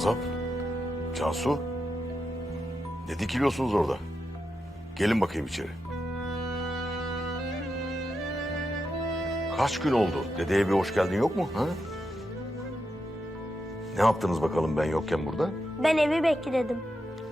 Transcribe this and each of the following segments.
Azap, Cansu. Ne dikiliyorsunuz orada? Gelin bakayım içeri. Kaç gün oldu? Dedeye bir hoş geldin yok mu? Ha? Ne yaptınız bakalım ben yokken burada? Ben evi bekledim.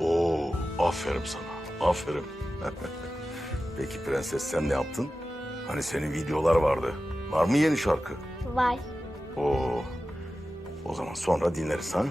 Oo, aferin sana. Aferin. Peki prenses sen ne yaptın? Hani senin videolar vardı. Var mı yeni şarkı? Vay. Oo. O zaman sonra dinleriz ha?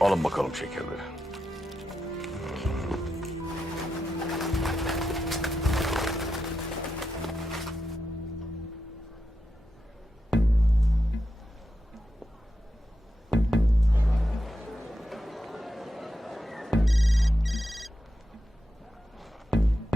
Alın bakalım şekerleri.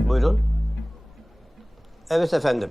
Buyurun. Evet efendim.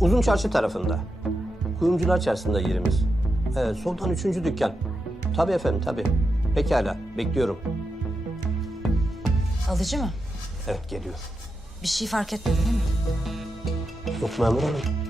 Uzun çarşı tarafında. Kuyumcular çarşısında yerimiz. Evet, soldan üçüncü dükkan. Tabii efendim, tabii. Pekala, bekliyorum. Alıcı mı? Evet, geliyor. Bir şey fark etmedi değil mi? Yok memur hanım.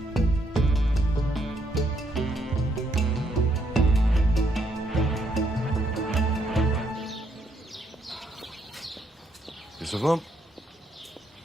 Yusuf'um.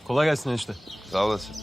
Kolay gelsin enişte. Sağ olasın.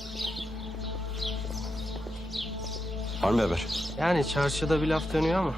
Var mı haber? Yani çarşıda bir laf dönüyor ama.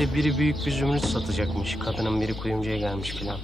İşte biri büyük bir zümrüt satacakmış. Kadının biri kuyumcuya gelmiş filan.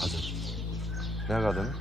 Kadın. Ne kadın?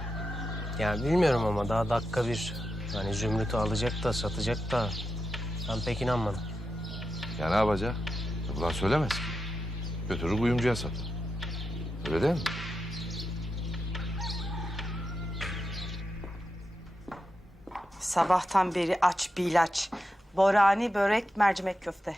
Ya bilmiyorum ama daha dakika bir. Yani zümrütü alacak da satacak da. Ben pek inanmadım. Ya ne yapacak? Ulan söylemez ki. Götürür kuyumcuya sat. Öyle değil mi? Sabahtan beri aç bir ilaç. Borani börek, mercimek köfte.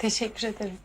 Teşekkür ederim.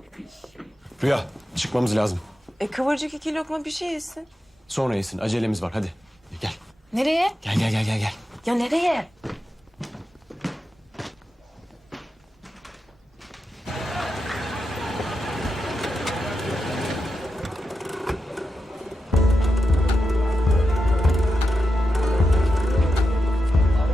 Rüya çıkmamız lazım. E kıvırcık iki lokma bir şey yesin. Sonra yesin acelemiz var hadi. Gel. Nereye? Gel gel gel gel gel. Ya nereye?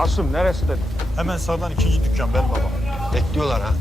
Kasım neresi dedi? Hemen sağdan ikinci dükkan benim babam. Bekliyorlar ha.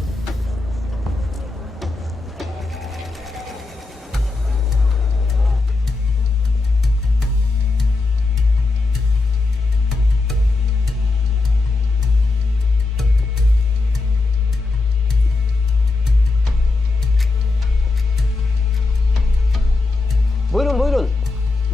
Buyurun, buyurun.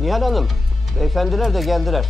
Nihal Hanım, beyefendiler de geldiler.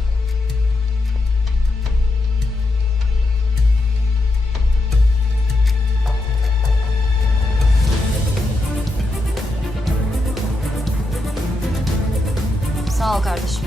Sağ ol kardeşim.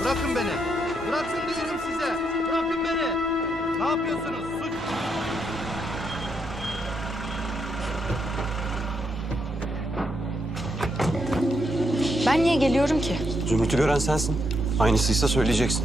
Bırakın beni. Bırakın diyorum size. Bırakın beni. Ne yapıyorsunuz? Suç. Ben niye geliyorum ki? Zümrüt'ü gören sensin. Aynısıysa söyleyeceksin.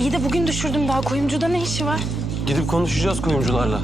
İyi de bugün düşürdüm daha kuyumcuda ne işi var? Gidip konuşacağız kuyumcularla.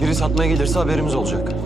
Biri satmaya gelirse haberimiz olacak.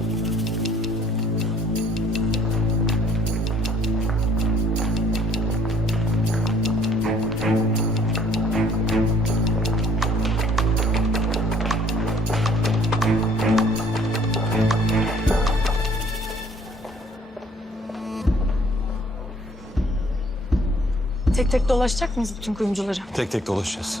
Tek tek dolaşacak mıyız bütün kuyumcuları? Tek tek dolaşacağız.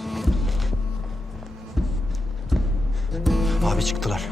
Abi çıktılar.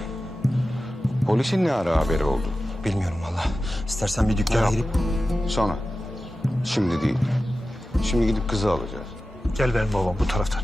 Polisin ne ara haberi oldu? Bilmiyorum valla. İstersen bir dükkana girip... Sonra. Şimdi değil. Şimdi gidip kızı alacağız. Gel benim babam bu taraftan.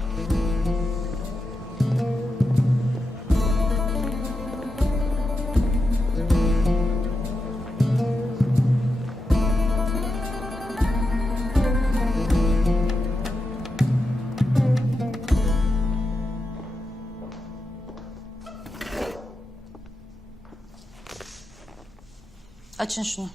Açın şunu.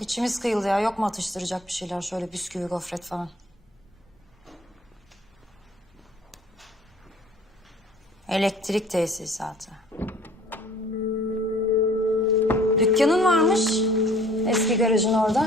İçimiz kıyıldı ya. Yok mu atıştıracak bir şeyler? Şöyle bisküvi, gofret falan. Elektrik tesisatı. Dükkanın varmış. Eski garajın orada.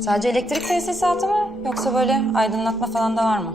Sadece elektrik tesisatı mı? Yoksa böyle aydınlatma falan da var mı?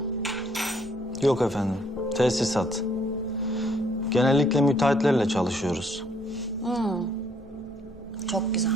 Yok efendim. Tesisat. Genellikle müteahhitlerle çalışıyoruz. Çok güzel.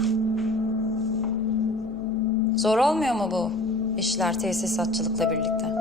Zor olmuyor mu bu işler tesisatçılıkla birlikte?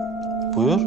Buyur.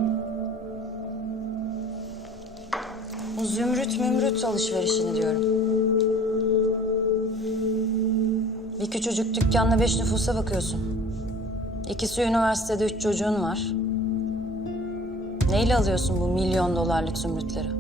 Bu zümrüt mümrüt alışverişini diyorum. Küçücük dükkanla beş nüfusa bakıyorsun. İkisi üniversitede üç çocuğun var. Neyle alıyorsun bu milyon dolarlık zümrütleri?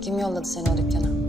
Kim yolladı seni o dükkana?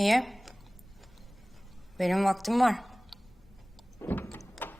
İyi. Benim vaktim var.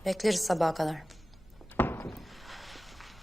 Bekleriz sabaha kadar.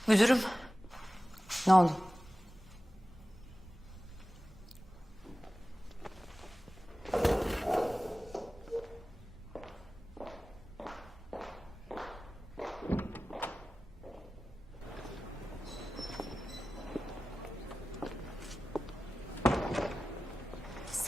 Müdürüm. Ne oldu?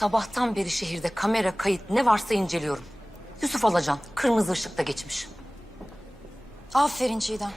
Sabahtan beri şehirde kamera, kayıt ne varsa inceliyorum. Yusuf Alacan kırmızı ışıkta geçmiş. Aferin Çiğdem.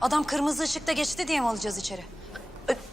Adam kırmızı ışıkta geçti diye mi alacağız içeri?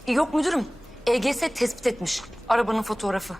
Ee, Yok müdürüm. EGS tespit etmiş. Arabanın fotoğrafı.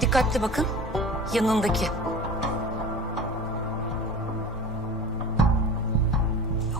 Dikkatli bakın. Yanındaki.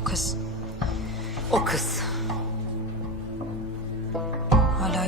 O kız. O kız.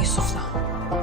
Yusuf'la.